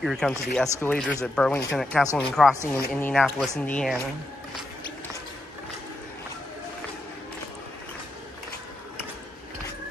Here come to the escalators at Burlington at Castleton Crossing in Indianapolis, Indiana.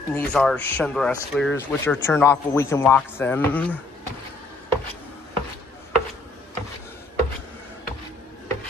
And these are Schindler escalators, which are turned off, but we can walk them.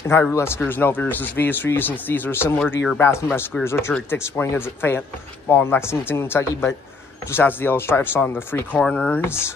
And Hyrule escalators and elevators is Vegas for since these are similar to your bathroom escalators, which are at Dick's Goods at Fayette Mall in Lexington, Kentucky, but just has the yellow stripes on the three corners.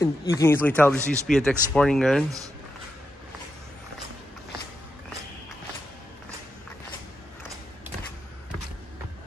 And you can easily tell this used to be a Dick's Sporting Goods.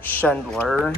Schindler.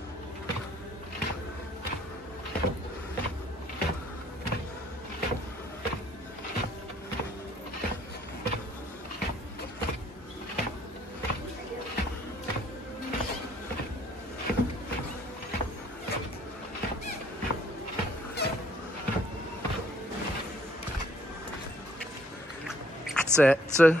That's it. So